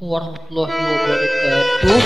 Assalamualaikum warahmatullahi wabarakatuh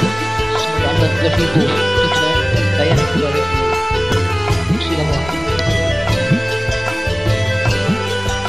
Semoga anda terhibur daya kepada Bismillahirrahmanirrahim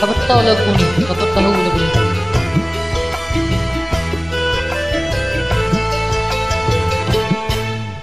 Apa tahu lagu ni? Apa tahu lagu?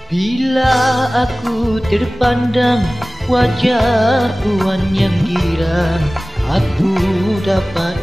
Bila aku terpandang wajah tuan yang girang Aku dapat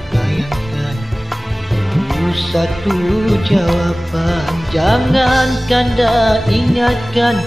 satu jawapan. Jangan kanda ingatkan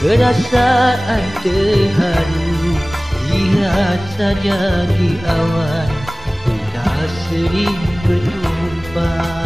perasaan terharu. Lihat saja di awan Kita sering bertumpah.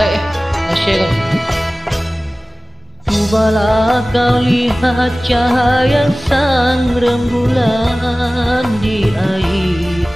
Eh. Dan share. kan Cubalah kau lihat cahaya sang rembulan di air.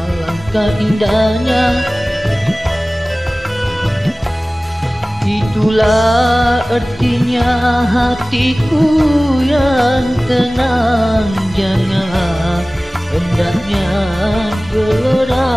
Alangkah indahnya Itulah artinya hatiku yang tenang. Janganlah hendaknya gelora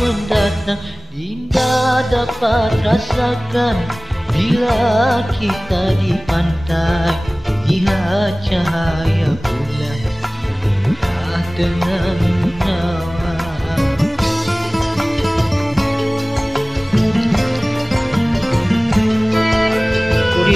mendatang Dinda dapat rasakan bila kita di pantai. Lihat cahaya bulan dah tenang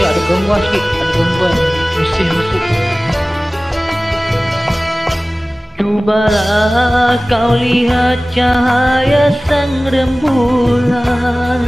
ada gangguan sikit, ada gangguan mesin masuk Cubalah kau lihat cahaya sang rembulan.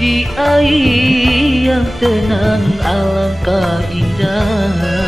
Di air yang tenang alangkah indahnya.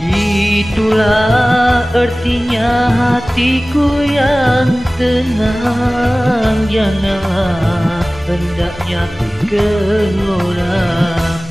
Itulah artinya hatiku yang tenang. Janganlah hendaknya gelora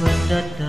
mendatang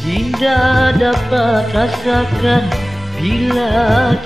Dinda dapat rasakan bila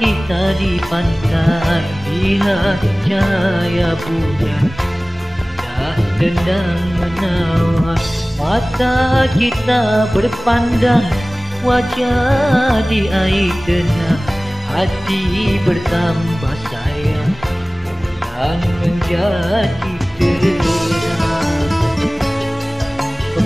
kita di pantai. Lihat cahaya bulan dah dendang menawan Mata kita berpandang. Wajah di air tenang Hati bertambah sayang. Dan menjadi terang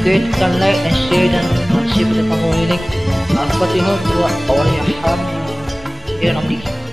Kristallar and sedan masih berkahwin. Al-Fatihah dua orang yang haram yang ramli.